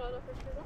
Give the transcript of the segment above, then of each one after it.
agora, pesquisar.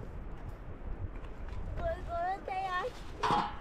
Agora tem aqui.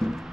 Jag?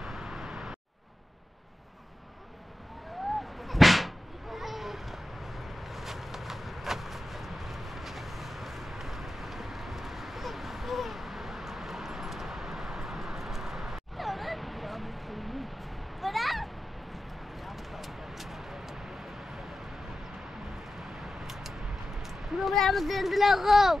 Problemet in de logo.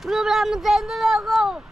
Problemet in de logo.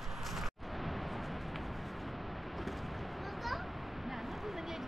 نه نه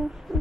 Mm-hmm.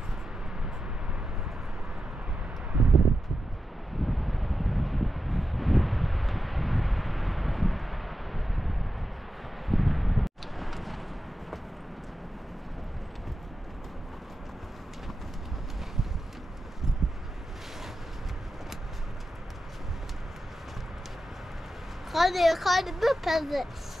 are they? called the peasants.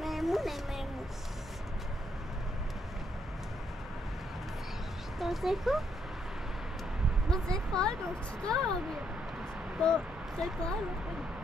Maymun and maymus. Don't they call? But they call them starving. But they call them.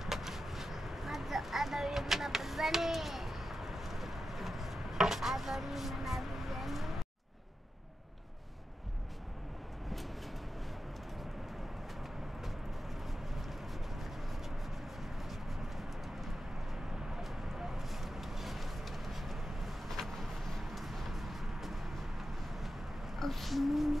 嗯。